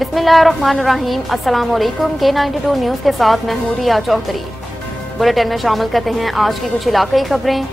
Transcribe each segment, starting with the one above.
बिस्मिल्लाहिर्रहमानिर्रहीम। अस्सलाम के 92 न्यूज़ के साथ मैं हूँ रिया चौधरी। बुलेटिन में शामिल करते हैं आज की कुछ इलाकई खबरें।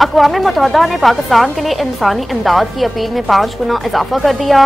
अकवा मुतहदा ने पाकिस्तान के लिए इंसानी इमदाद की अपील में पाँच गुना इजाफा कर दिया।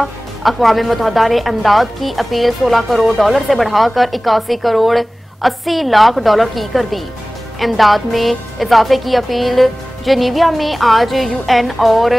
अकवा मुतहदा ने इमदाद की अपील सोलह करोड़ डॉलर से बढ़ाकर इक्यासी करोड़ अस्सी लाख डॉलर की कर दी। इमदाद में इजाफे की अपील जेनीविया में आज यूएन और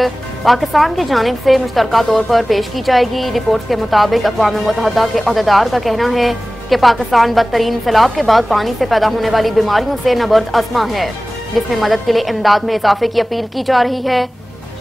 पाकिस्तान की जानब से मुश्तर तौर पर पेश की जाएगी। रिपोर्ट के मुताबिक अकवा मुतहदा के अहदेदार का कहना है कि पाकिस्तान बदतरीन सैलाब के बाद पानी से पैदा होने वाली बीमारियों से नबर्द असमा है, जिसमें मदद के लिए इमदाद में इजाफे की अपील की जा रही है।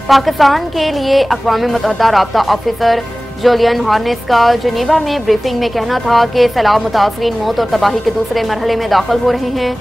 पाकिस्तान के लिए अकवा मुतहदा रबता ऑफिसर जोलियन हार्नेस का जनेवा में ब्रीफिंग में कहना था कि सैलाब मुतासरीन मौत और तबाही के दूसरे मरहले में दाखिल हो रहे हैं।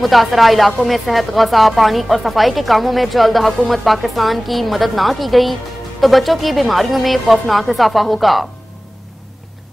मुतासरा इलाकों में सेहत, गजा, पानी और सफ़ाई के कामों में जल्द हुकूमत पाकिस्तान की मदद ना की गई तो बच्चों की बीमारियों में खौफनाक इजाफा होगा।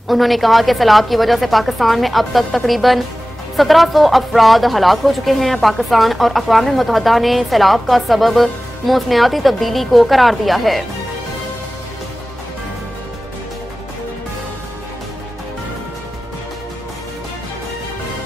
उन्होंने कहा कि सैलाब की वजह से पाकिस्तान में अब तक तकरीबन 1700 अफराद हलाक हो चुके हैं। पाकिस्तान और अकवा मुतहदा ने सैलाब का सबब मौसमियाती तब्दीली को करार दिया है।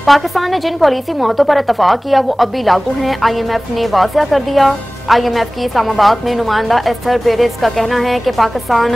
पाकिस्तान ने जिन पॉलिसी महत्व पर इतफाक किया, वो अब भी लागू हैं। आईएमएफ ने वाजिया कर दिया। आईएमएफ की इस्लामाबाद में नुमाइंदा एस्थर पेरिस का कहना है कि पाकिस्तान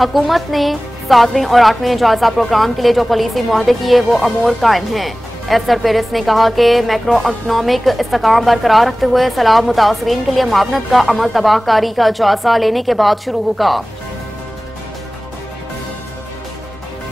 हुकूमत ने सातवें और आठवें जायजा प्रोग्राम के लिए जो पॉलिसी माहदे किए, वो अमूर कायम हैं। एस्थर पेरिस ने कहा कि मैक्रो इकनॉमिक इस्तेकाम बरकरार रखते हुए सलाब मुतासरीन के लिए मावनत का अमल तबाहकारी का जायजा लेने के बाद शुरू होगा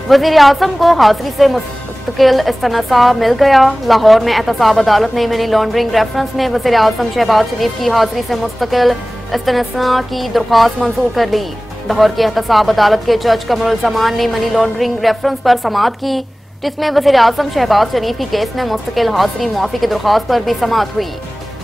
वज़ीर आज़म को हाजिरी से मुस्तकिल इस्तनसा मिल गया। लाहौर में एहतसाब अदालत ने मनी लॉन्ड्रिंग रेफरेंस में वजी अजम शहबाज शरीफ की हाजिरी से मुस्तकिल इस्तनसा की दरख्वास्त मंजूर कर ली। लाहौर की एहतसाब अदालत के जज कमरुलजमान ने मनी लॉन्ड्रिंग रेफरेंस पर समात की, जिसमें वजी अजम शहबाज शरीफ की केस में मुस्तकिल हाजिरी मुआफी की दरख्वास्त पर भी समात हुई।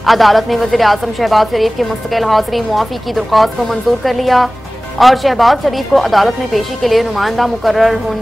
अदालत ने वजी अजम शहबाज शरीफ की मुस्तकिल हाजिरी मुआफी की दरख्वास्त को मंजूर कर लिया। और शहबाज शरीफ को अदालत में पेशी के लिए नुमाइंदा मुकर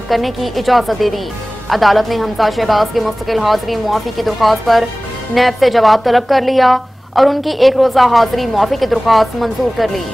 करने की इजाज़त दे दी। अदालत ने हमजा शहबाज की मुस्तकिल हाजिरी मुआफी की दरख्वास्त पर नैब से जवाब तलब कर लिया और उनकी एक रोजा हाजिरी मुआफी की दरख्वास्त मंजूर कर ली।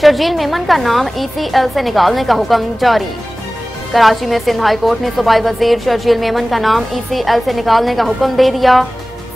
शर्जील मेमन का नाम ईसीएल से निकालने का हुक्म जारी। कराची में सिंध हाई कोर्ट ने सूबाई वज़ीर शर्जील मेमन का नाम ईसीएल से निकालने का हुक्म दे दिया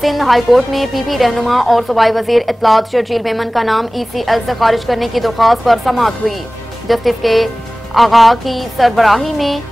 सिंध हाई कोर्ट में पीपी रहनुमा और सूबाई वज़ीर इतलात शर्जील मेमन का नाम ई सी एल से खारिज करने की दरख्वास्त पर समात हुई। जस्टिस के आगा की सरबराही में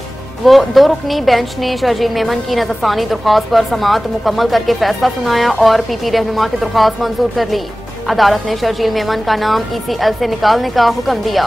वो दो रुकनी बेंच ने शर्जील मेमन की नजरसानी दरख्वास्त पर समात मुकम्मल करके फैसला सुनाया और पी पी रहनुमा की दरख्वास्त मंजूर कर ली। अदालत ने शर्जील मेमन का नाम ई सी एल से निकालने का हुक्म दिया।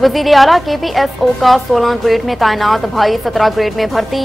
वज़ीर अला के पी एस ओ का सोलह ग्रेड में तैनात भाई सत्रह ग्रेड में भर्ती।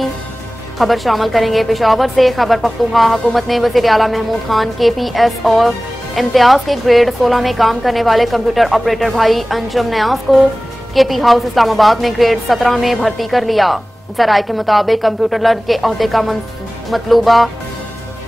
खबर शामिल करेंगे पेशावर से। खबर पख्तूनख्वा हुकूमत ने वज़ीर अला महमूद खान के पी एस और इम्तियाज़ के ग्रेड 16 में काम करने वाले कंप्यूटर ऑपरेटर भाई अंजम न्याज को के पी हाउस इस्लामाबाद में ग्रेड 17 में भर्ती कर लिया। जराये के मुताबिक कंप्यूटर लर्न के अहदे का मतलूबा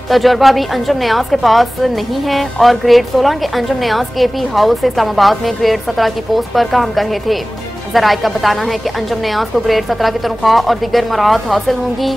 तजर्बा भी अंजम न्याज के पास नहीं है और ग्रेड 16 के अंजम न्याज के पी हाउस इस्लामाबाद में ग्रेड 17 की पोस्ट पर काम कर रहे थे। जराये का बताना है कि अंजम न्याज को ग्रेड 17 की तनख्वाह और दिगर मराहत हासिल होंगी।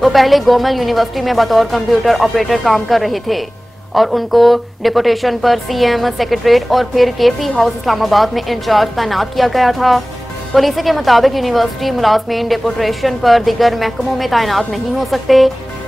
वो पहले गोमल यूनिवर्सिटी में बतौर कंप्यूटर ऑपरेटर काम कर रहे थे और उनको डिपोटेशन पर सीएम सेक्रेटरीट और फिर केपी हाउस इस्लामाबाद में इंचार्ज तैनात किया गया था। पुलिस के मुताबिक यूनिवर्सिटी मुलाजमीन डिपोटेशन पर दिगर महकमों में तैनात नहीं हो सकते,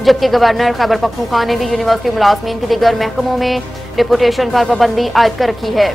जबकि गवर्नर खैबर पख्तूनख्वा ने भी यूनिवर्सिटी मुलाजमीन के दिगर महकमों में डिपोटेशन पर पाबंदी आयद कर रखी है।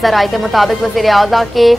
जराये के मुताबिक वज़ीर अला के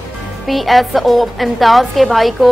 पी एस ओ इम्ताज के भाई को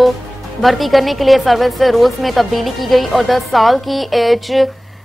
भर्ती करने के लिए सर्विस रूल्स में तब्दीली की गई और 10 साल की एज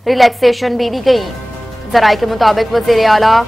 रिलैक्सेशन भी दी गई। जराये के मुताबिक वज़ीर अला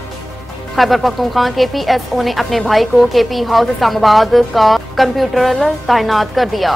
खैबर पख्तूनख्वा के पी एस ओ ने अपने भाई को के पी हाउस इस्लामाबाद का कंप्यूटर तैनात कर दिया।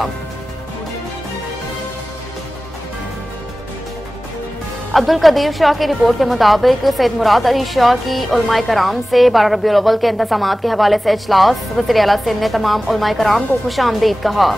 अब्दुल कदीर शाह की रिपोर्ट के मुताबिक सैद मुराद अली शाह की उलमाए कराम से बारह रबी के इंतज़ाम के हवाले से अजलास वजी अला सिंध ने तमाम उलमाए कराम को खुश आमदीद कहा।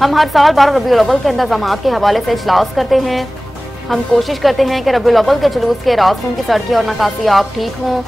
हम हर साल बारह रबी अव्वल के इंतज़ाम के हवाले से इजलास करते हैं। हम कोशिश करते हैं कि रबी अव्वल के जुलूस के रास्तों की सड़कें और नकासियाब ठीक हों।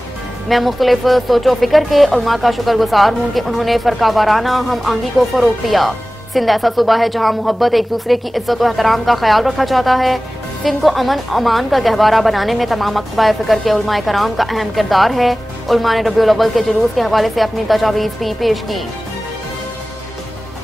मैं मुख्तलिफ़ सोचो, फ़िक्र के उलमा का शुक्रगुजार हूँ कि उन्होंने फ़रका वाराना हम आंगी को फ़रोग दिया। सिंध ऐसा सूबा है जहाँ मोहब्बत एक दूसरे की इज़्ज़त और एहतराम का ख्याल रखा जाता है। सिंध को अमन, अमान का गहवारा बनाने में तमाम अकबा फ़िक्र के उलमा कराम का अहम किरदार है। उलमा ने रबी अव्वल के जुलूस के हवाले से अपनी तजावीज़ भी पेश की।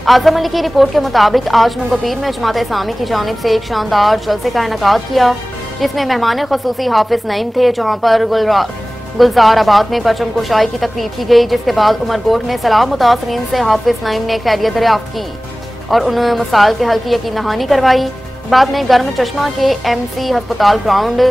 आज़म अली की रिपोर्ट के मुताबिक आज मंगोपीर में जमात इस्लामी की जानब से एक शानदार जलसे का इनका किया, जिसमें मेहमान खसूसी हाफिज नईम थे, जहाँ पर गुलजार आबाद में परचम कोशाई की तकरीब की गई, जिसके बाद उमरकोट में सलाम मुतासरीन से हाफिज नईम ने खैरियत दरियाफ्त की और उन्होंने मसाल के हल की यकीन दहानी करवाई। बाद में गर्म चश्मा के एम सी हस्पताल ग्राउंड,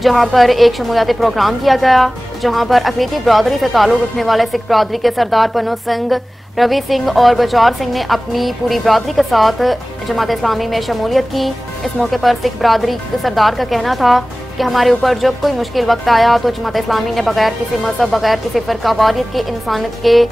जहाँ पर एक शमूलियाती प्रोग्राम किया गया, जहाँ पर अकलीती बरदरी से ताल्लुक रखने वाले सिख बरदरी के सरदार पनो सिंह रवि सिंह और बचार सिंह ने अपनी पूरी बरदरी के साथ जमात इस्लामी में शमूलियत की। इस मौके पर सिख बरदरी के सरदार का कहना था कि हमारे ऊपर जब कोई मुश्किल वक्त आया तो जमात इस्लामी ने बगैर किसी मज़हब, बगैर किसी फ़िरका वारियत के इंसान के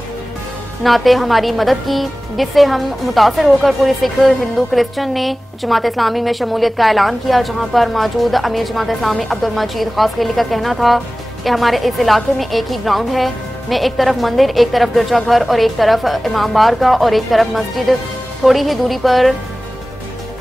नाते हमारी मदद की, जिससे हम मुतासर होकर पूरी सिख, हिंदू, क्रिश्चियन ने जमात इस्लामी में शमूलियत का ऐलान किया, जहाँ पर मौजूद अमीर जमात इस्लामी अब्दुल मजीद खास खेली का कहना था कि हमारे इस इलाके में एक ही ग्राउंड है। में एक तरफ़ मंदिर, एक तरफ़ गिरजाघर और एक तरफ़ इमाम बारगाह और एक तरफ़ मस्जिद। थोड़ी ही दूरी पर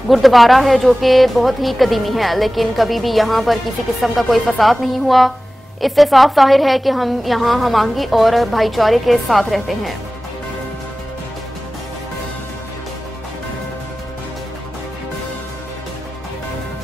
गुरुद्वारा है जो कि बहुत ही कदीमी है, लेकिन कभी भी यहाँ पर किसी किस्म का कोई फसाद नहीं हुआ। इससे साफ़ ज़ाहिर है कि हम यहाँ हमांगी और भाईचारे के साथ रहते हैं।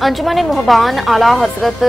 अंजुमन मोहबान आला हज़रत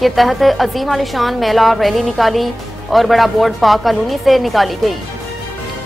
के तहत अजीम आलिशान मेला रैली निकाली। और बड़ा बोर्ड पाक कॉलोनी से निकाली गई।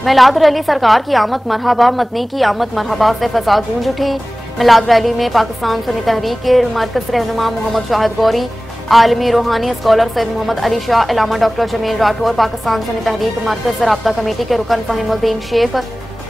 मिलाद रैली सरकार की आमद मरहबा, मदनी की आमद मरहबा से फसा गूंज उठी। मिलाद रैली में पाकिस्तान सुनी तहरीक के मरकज रहनुमा मोहम्मद शाहिद गौरी, आलमी रूहानी स्कॉलर सैद मोहम्मद अली शाह, इलामा डॉक्टर जमील राठौर, पाकिस्तान सुनी तहरीक मरकज रबता कमेटी के रुकन फहीमुद्दीन शेख,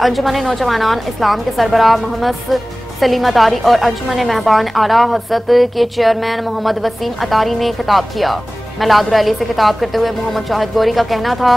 अंजुमन नौजवान इस्लाम के सरबराह मोहम्मद सलीम अतारी और अंजुमन मेहबान आला हज़रत के चेयरमैन मोहम्मद वसीम अतारी ने खिताब किया। मिलाद रैली से खिताब करते हुए मोहम्मद शाहिद गौरी का कहना था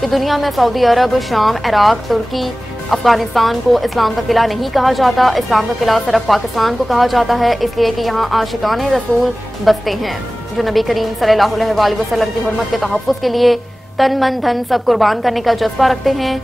कि दुनिया में सऊदी अरब, शाम, इराक, तुर्की, अफ़गानिस्तान को इस्लाम का किला नहीं कहा जाता। इस्लाम का किला सिर्फ़ पाकिस्तान को कहा जाता है, इसलिए कि यहाँ आशिकान रसूल बसते हैं। जो नबी करीम सल्लल्लाहु अलैहि वसल्लम की हरमत के तहफ़ के लिए तन मन धन सब कुर्बान करने का जज्बा रखते हैं।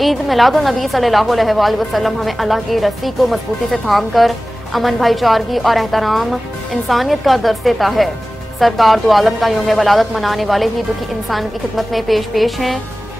ईद मिलाद नबी सल्लल्लाहु अलैहि वसल्लम हमें अल्लाह की रस्सी को मजबूती से थाम कर, अमन भाईचारगी और एहतराम इंसानियत का दर्ज देता है। सरकार दो आलम का योम वलादत मनाने वाले ही दुखी इंसान की खिदमत में पेश पेश हैं।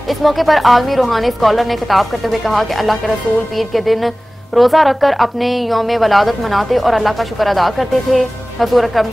इस मौके पर आलमी रूहानी स्कॉलर ने खिताब करते हुए कहा कि अल्लाह के रसूल पीर के दिन रोज़ा रखकर अपने योम वलादत मनाते और अल्लाह का शुक्र अदा करते थे। हजूर अक्रम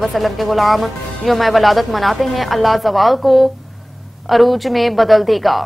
वसल्लम के गुलाम योम वलादत मनाते हैं। अल्लाह जवाल को अरूज में बदल देगा।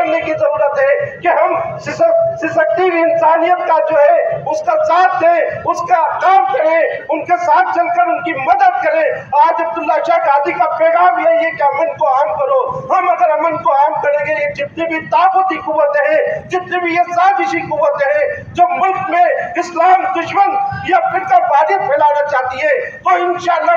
करने की ज़रूरत है कि हम सिसकती हुई इंसानियत का जो है, उसका साथ दें, उसका काम करें, उनके साथ चलकर उनकी मदद करें। आज अब्दुल्ला शाह गाजी का पैगाम है कि अमन को आम करो। हम अगर अमन को आम करेंगे, ये जितनी भी ताकती कुतें हैं, जितनी भी ये साजिशी कुतें हैं, जो मुल्क में इस्लाम दुश्मन या फिरका वादियत फैलाना चाहती है तो इंशाल्लाह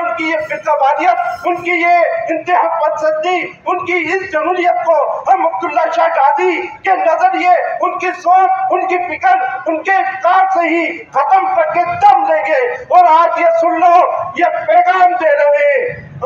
उनकी ये फिरका वादियत उनकी ये इंतहा पसंदी उनकी इस जमहूरियत को हम अब्दुल्ला शाह गाजी के नज़रिए, उनकी सोच, उनकी फ़िक्र, उनके कार से ही खत्म करके दम लेंगे और आज ये सुन लो, ये पैगाम दे रहे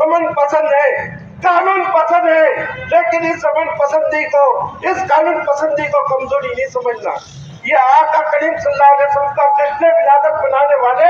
अमन पसंद है, कानून पसंद है, लेकिन इस अमन पसंदी को, इस कानून पसंदी को कमज़ोरी नहीं समझना। ये आका करीम सल्लल्लाहु अलैहि वसल्लम का जश्न विलादत बनाने वाले,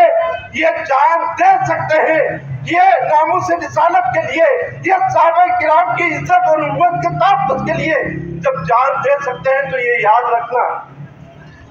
ये जान दे सकते हैं। ये नामों से रिसालत के लिए, ये साहब किराम की इज़्ज़त और उम्मत के ताकत के लिए जब जान दे सकते हैं तो ये याद रखना।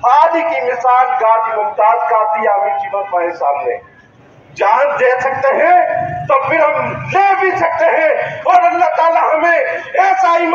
हाल की मिसाल गाजी मुमताज़ काजी आमिर जीवन पाए सामने। जान दे सकते हैं तो फिर हम ले भी सकते हैं और अल्लाह ताला हमें ऐसा कामिल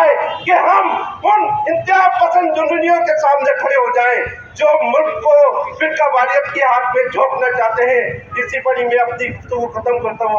फरमाए कि हम उन इंतहा पसंद दुनिया के सामने खड़े हो जाएँ जो मुल्क को फिरका वारियत के हाथ में झोंकना चाहते हैं। इसी पर ही मैं अपनी गुफ्तु खत्म करता हूँ।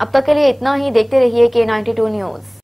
अब तक के लिए इतना ही। देखते रहिए के 92 न्यूज़